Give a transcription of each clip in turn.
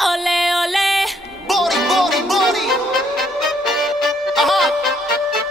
Ole, ole. Body, body, body.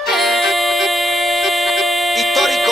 Eh, ole,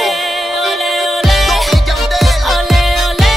Ole, ole.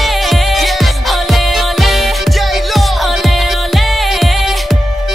Ole, ole. J-Lo. Ole, ole.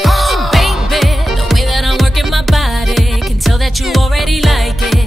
Ah. Baby, the way that I'm working my body can tell that you already like it.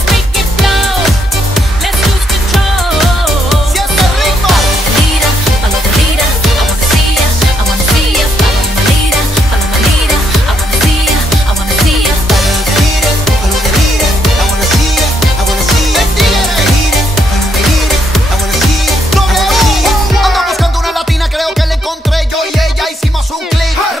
ya hicimos un clic.